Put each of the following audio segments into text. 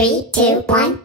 Three, two, one,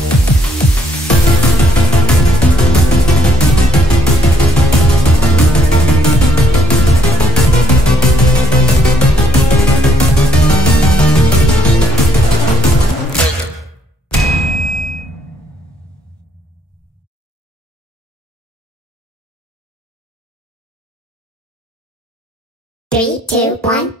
two, one,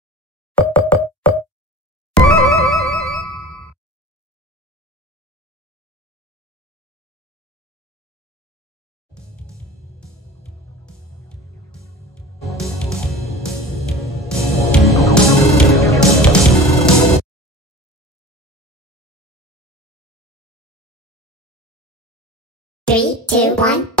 two, one,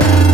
you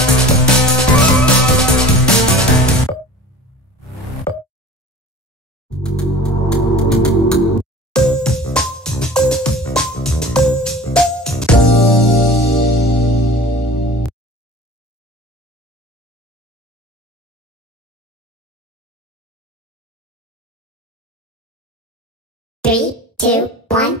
Three, two, one.